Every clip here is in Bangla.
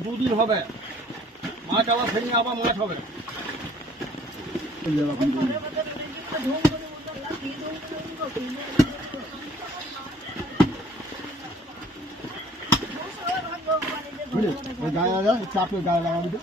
দুদিন হবে মাছ আবার ভেঙে আবার মাছ হবে গায়ে চাপে গায়ে লাগাবি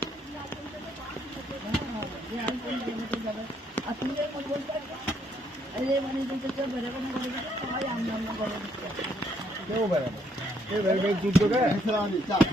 কেউ বেড়াবে কেউ বেড়াবে দুধ দেবে হেসে লাগাবি চাপ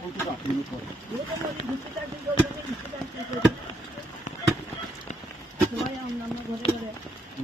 কত চাপ নিয়ে পড়ে।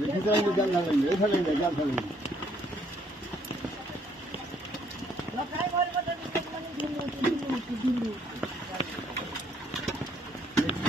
হেসে লাগাবি জাল লাগাবি এই ফেলে দে জাল ফেলে দে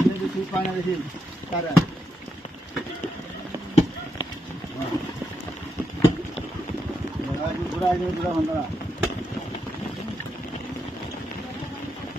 দেখি তুই পায় না দেখি তারা ঘুরা ঘুরা ঘুরা বন্ধরা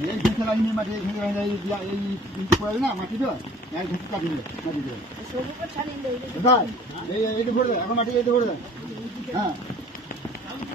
এই ঘেঁষে লাগিয়ে মাটি এই ঘেঁষে এই এই পড়ে না মাটি এক কাটি দিলে মাটি দিয়ে এই এইটা ভরে দেয় এখন মাটি এইটা ভরে দেয় হ্যাঁ।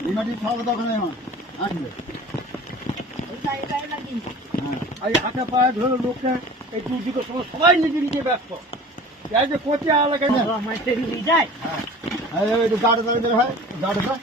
এই মাটি খাওয়া দাওয়া ওখানে এখন আসবে আর হাতে পায়ে ধরে লোককে এই দুদিকে সময় সবাই নিজে নিজে ব্যস্ত এই যে কোচে আলাদা একটু গাড়ি হয় গাড়িটা।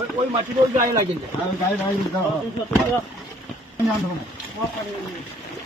ওই ওই মাটির ওই গায়ে না।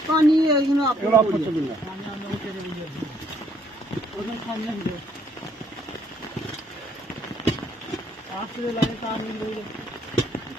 পানি এগুলো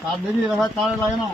তার দেখি তার লাগে না।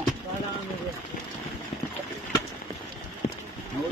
ওই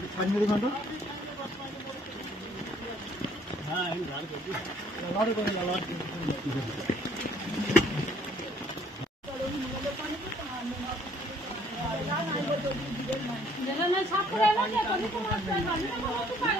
ছাড়িয়ে দিই ঘণ্টা সাপ করে এলো যে, তবে তো মাছ পাই, পানি না পাওয়া তো পায় না।